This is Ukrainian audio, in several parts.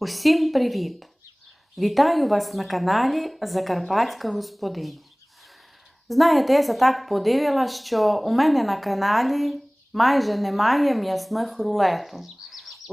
Усім привіт! Вітаю вас на каналі Закарпатська господиня. Знаєте, я так подивила, що у мене на каналі майже немає м'ясних рулету.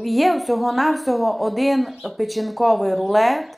Є всього-навсього один печінковий рулет,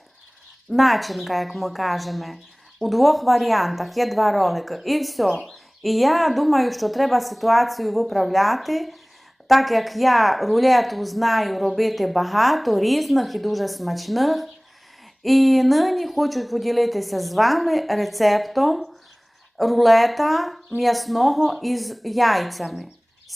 начинка, як ми кажемо, у двох варіантах, є два ролики, і все. І я думаю, що треба ситуацію виправляти. Так як я рулету знаю робити багато різних і дуже смачних. І нині хочу поділитися з вами рецептом рулета м'ясного із яйцями.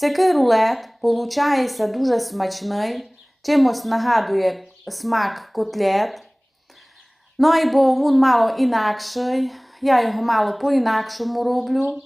Такий рулет получається дуже смачний, чимось нагадує смак котлет. Ну, або він мало інакший, я його мало по-інакшому роблю.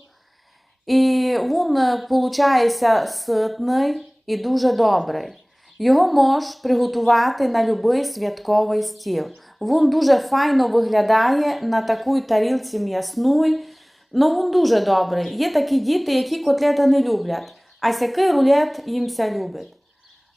І він виходить ситний і дуже добрий. Його можеш приготувати на будь-який святковий стіл. Він дуже файно виглядає на такій тарілці м'ясної. Ну, він дуже добрий. Є такі діти, які котлети не люблять, а сякий рулет їмся любить.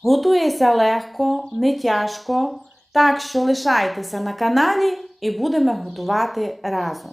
Готується легко, не тяжко. Так що лишайтеся на каналі і будемо готувати разом.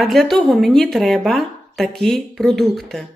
А для того мені треба такі продукти.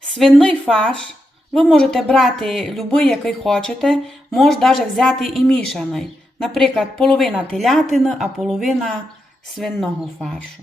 Свиний фарш. Ви можете брати будь-який, який хочете, можна навіть взяти і мішаний. Наприклад, половина телятини, а половина свиного фаршу.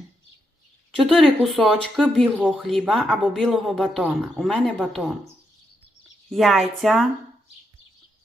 Чотири кусочки білого хліба або білого батона. У мене батон. Яйця,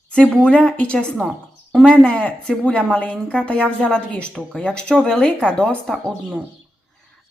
цибуля і чеснок. У мене цибуля маленька, та я взяла дві штуки. Якщо велика, доста одну.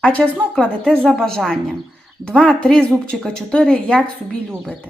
А чеснок кладете за бажанням. 2-3 зубчика, 4, як собі любите.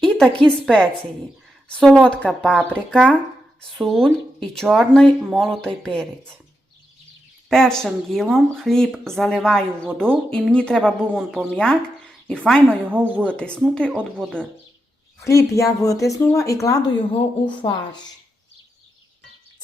І такі спеції. Солодка паприка, суль і чорний молотий перець. Першим ділом хліб заливаю в воду і мені треба був пом'як і файно його витиснути від води. Хліб я витиснула і кладу його у фарш.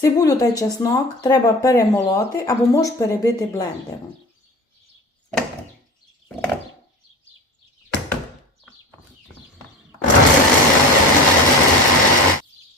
Цибулю та чеснок треба перемолоти або можеш перебити блендером.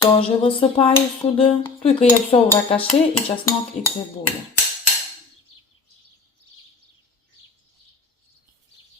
Теж висипаю сюди. Тільки я все в ракаши і чеснок і цибуля.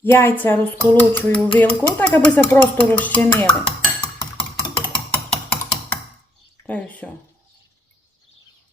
Яйця розколочую вилку, так аби це просто розчинили.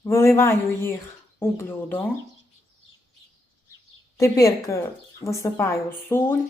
Виливаю їх у блюдо. Тепер висипаю суль,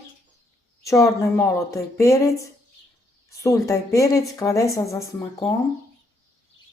чорний молотий перець, суль та перець кладеться за смаком.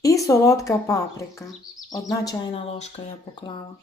І солодка паприка. Одна чайна ложка я поклала.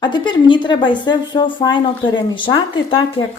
А тепер мені треба і це все файно перемішати, так як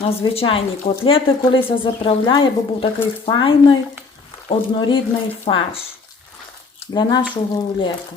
на звичайні котлети колись я заправляю, бо був такий файний однорідний фарш для нашого рулета.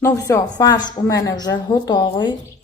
Ну, все, фарш у мене вже готовий.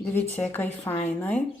Дивіться, який файний.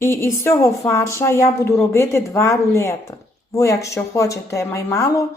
І із цього фарша я буду робити два рулети. Ви, якщо хочете маймало,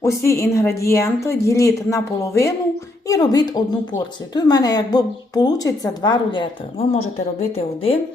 усі інгредієнти діліть на половину і робіть одну порцію. Тут в мене якби вийде два рулети. Ви можете робити один,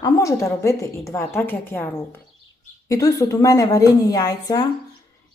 а можете робити і два, так як я роблю. І тут у мене варені яйця.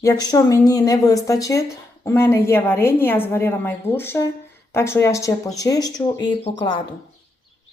Якщо мені не вистачить, у мене є варені, я зварила майбурше, так що я ще почищу і покладу.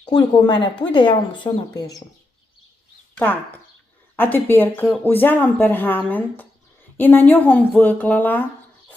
Кульку у мене пойде, я вам все напишу. Так. А тепер узяла пергамент і на нього виклала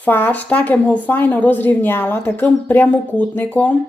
фарш, так я його файно розрівняла таким прямокутником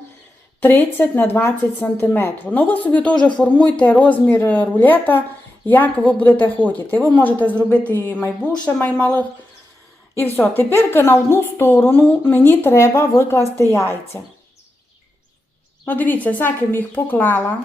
30 на 20 см. Ну, ви собі теж формуйте розмір рулета, як ви будете хотіти. Ви можете зробити майбуше маймалих. І все. Тепер на одну сторону мені треба викласти яйця. Ну, дивіться, всяким їх поклала.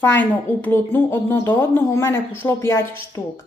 Файно уплотну одно до одного. У мене пішло 5 штук.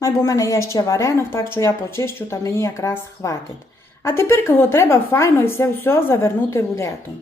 Найбо в мене є ще варених, так що я почищу, та мені якраз хватить. А тепер його треба файно і все все завернути рулетом.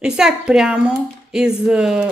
І сяк прямо із е,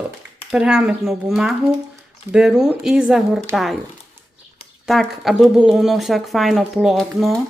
пергаментну бумагу беру і загортаю. Так, аби було воно всяк файно плотно.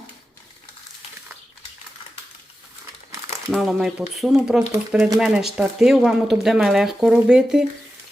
Мало май подсуну, просто перед мене штатив, вам то буде май легко робити,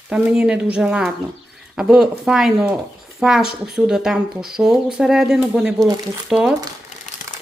та мені не дуже ладно. Аби файно фарш усюди там пішов усередину, бо не було пустот.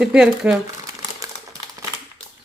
Тепер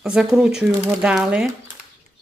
закручую далі,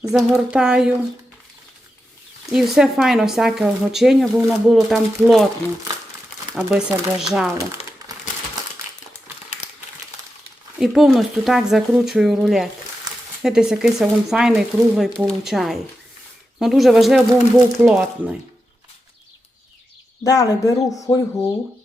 загортаю. І все файно, всяке огочення, бо воно було там плотно, аби се держало. І повністю так закручую рулет. Видите, якийсь він файний, круглий получає. Ну, дуже важливо, бо він був плотний. Далі беру фольгу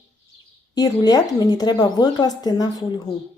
і рулет мені треба викласти на фольгу.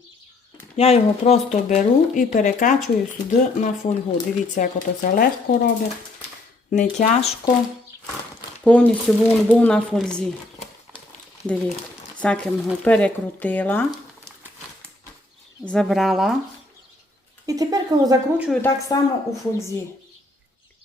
Я його просто беру і перекачую сюди на фольгу. Дивіться, як ото це легко робить, не тяжко. Повністю він був на фользі. Дивіться, всяким його перекрутила, забрала. І тепер його закручую так само у фользі.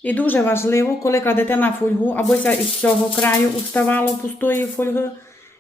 І дуже важливо, коли кладете на фольгу, абося із цього краю уставало пустої фольги,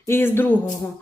і з другого.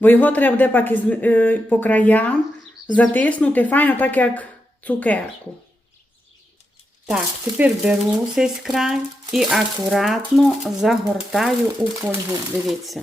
Бо його треба буде е, по краям затиснути файно, так як цукерку. Так, тепер беру цей край і акуратно загортаю у фольгу. Дивіться.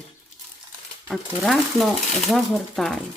Акуратно загортаю.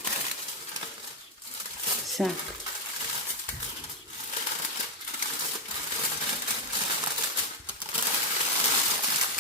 Все.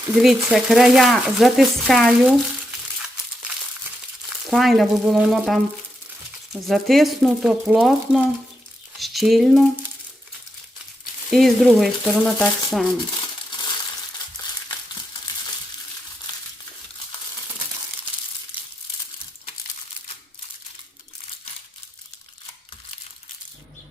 Дивіться, края затискаю. Файно, бо було воно там затиснуто, плотно, щільно. І з другої сторони так само.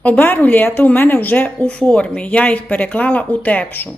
Оба рулети у мене вже у формі. Я їх переклала у тепшу.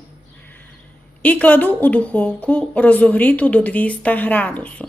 І кладу у духовку розогріту до 200 градусу.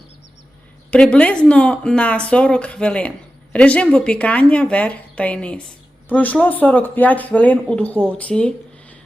Приблизно на 40 хвилин. Режим випікання верх та й низ. Пройшло 45 хвилин у духовці.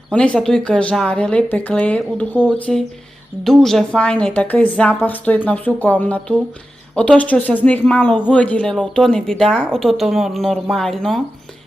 Вони тільки жарили, пекли у духовці. Дуже файний такий запах стоїть на всю кімнату. Ото, щось з них мало виділило, то не біда, ото то нормально.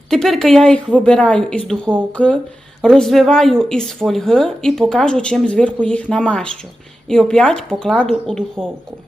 Тепер я їх вибираю із духовки, розвиваю із фольги і покажу, чим зверху їх намащу. І опять покладу у духовку.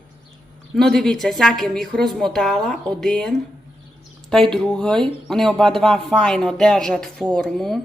Ну, дивіться, всяким їх розмотала один та й другий. Вони оба два файно держать форму.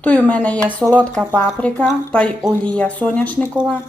Тут у мене є солодка паприка та й олія соняшникова.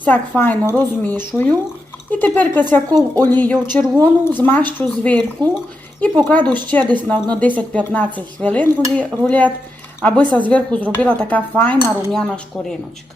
Всяк файно розмішую. І тепер косяку олію червону змащу зверху і покладу ще десь на 10-15 хвилин рулет, аби зверху зробила така файна рум'яна шкориночка.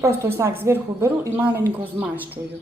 Просто так зверху беру і маленько змащую.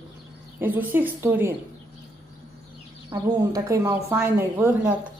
Із усіх сторін. Аби він такий мав файний вигляд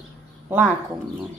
лакомний.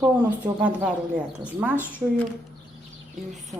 Повністю оба два рулети змащую і все.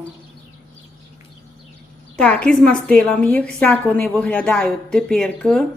Так, і змастила їх, як вони виглядають тепер.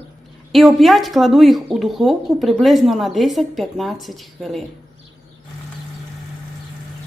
І опять кладу їх у духовку приблизно на 10-15 хвилин.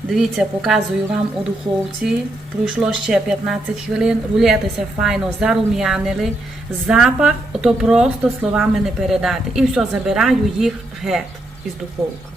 Дивіться, показую вам у духовці. Пройшло ще 15 хвилин. Рулетися файно зарум'янили. Запах, то просто словами не передати. І все, забираю їх геть із духовки.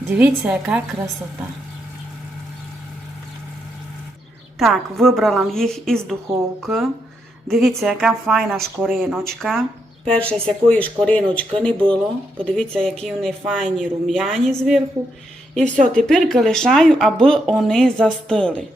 Дивіться, яка красота. Так, вибрала їх із духовки. Дивіться, яка файна шкориночка. Перше, з якої шкориночки не було. Подивіться, які вони файні рум'яні зверху. І все, тепер лишаю, аби вони застили.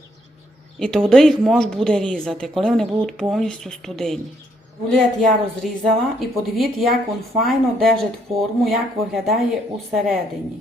І тоді їх можна буде різати, коли вони будуть повністю студені. Рулет я розрізала і подивіться, як він файно держить форму, як виглядає усередині.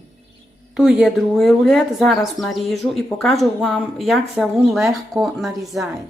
Тут є другий рулет, зараз наріжу і покажу вам, як це він легко нарізає.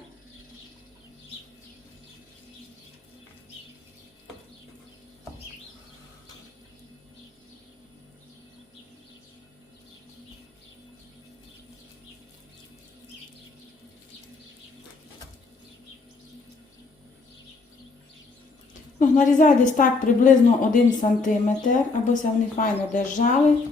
Нарізаю десь так приблизно 1 см, аби вони файно держали.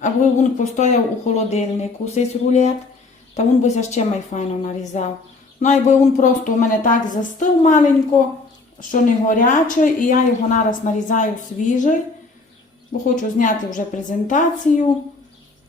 аби він постояв у холодильнику, цей рулет, та він би ся ще май файно нарізав. Ну, якби він просто у мене так застив маленько, що не горячий, і я його нараз нарізаю свіжий, бо хочу зняти вже презентацію.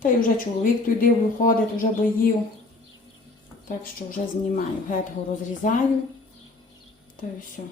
Та й вже чоловік туди виходить, вже би їв. Так що вже знімаю, гетго розрізаю. Та й все.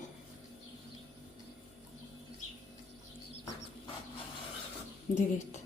Дивіться,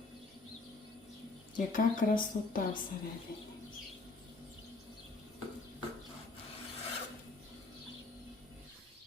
яка красота всередині.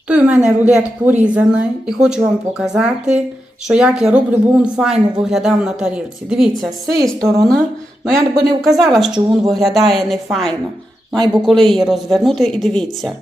Тут у мене рулет порізаний і хочу вам показати, що як я роблю, бо він файно виглядав на тарілці. Дивіться, з цієї сторони, ну я би не вказала, що він виглядає не файно. Ну, коли її розвернути, і дивіться.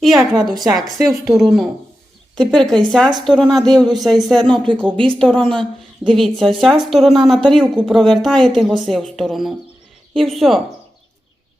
І я кладу всяк в сторону. Тепер і ця сторона дивлюся, і все, ну, тільки обі сторони. Дивіться, ця сторона на тарілку провертаєте госи в сторону. І все.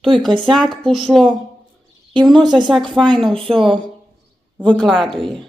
Той косяк пішло. І воно сяк файно все викладує.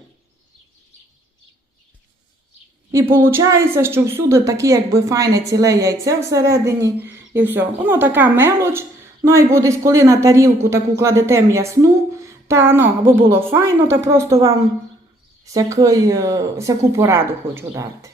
І виходить, що всюди таке, якби файне ціле яйце всередині, і все. Воно така мелоч, ну або десь коли на тарілку таку кладете м'ясну, та ну, або було файно, та просто вам е, всяку пораду хочу дати.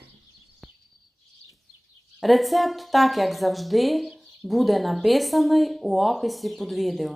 Рецепт, так як завжди, буде написаний у описі під відео.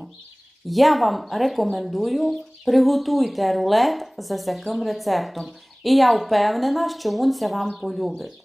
Я вам рекомендую, приготуйте рулет за таким рецептом. І я впевнена, що він це вам полюбить.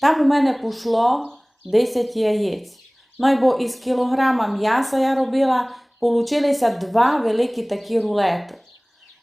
Там у мене пішло 10 яєць. Ну, бо із кілограма м'яса я робила, получилися два великі такі рулети.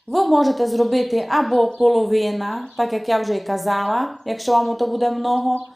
Ви можете зробити або половина, так як я вже і казала, якщо вам то буде много.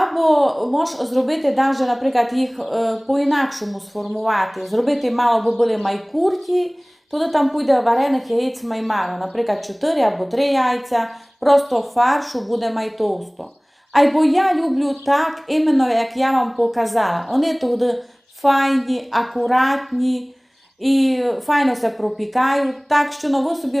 Або можеш зробити навіть, наприклад, їх е, по-інакшому сформувати. Зробити мало, бо були майкурті, туди там піде варених яєць май мало. Наприклад, 4 або 3 яйця, просто фаршу буде май товсто. Або я люблю так, іменно як я вам показала. Вони туди файні, акуратні і файно се пропікають. Так що ну, ви собі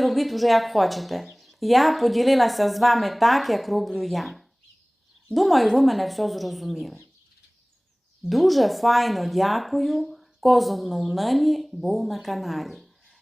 робіть вже як хочете. Я поділилася з вами так, як роблю я. Думаю, ви мене все зрозуміли. Дуже файно дякую, козом нині був на каналі.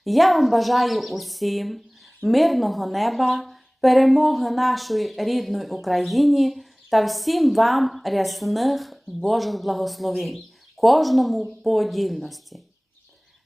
Я вам бажаю усім мирного неба, перемоги нашої рідної Україні та всім вам рясних Божих благословень, кожному по отдільності.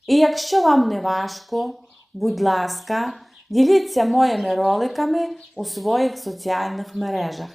І якщо вам не важко, будь ласка, діліться моїми роликами у своїх соціальних мережах.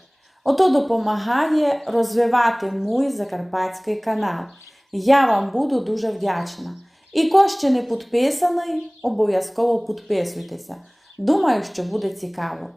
Ото допомагає розвивати мій закарпатський канал. Я вам буду дуже вдячна. І хто ще не підписаний, обов'язково підписуйтеся. Думаю, що буде цікаво.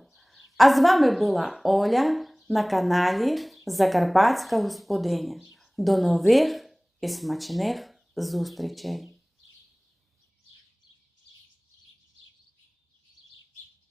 А з вами була Оля на каналі Закарпатська Господиня. До нових і смачних зустрічей!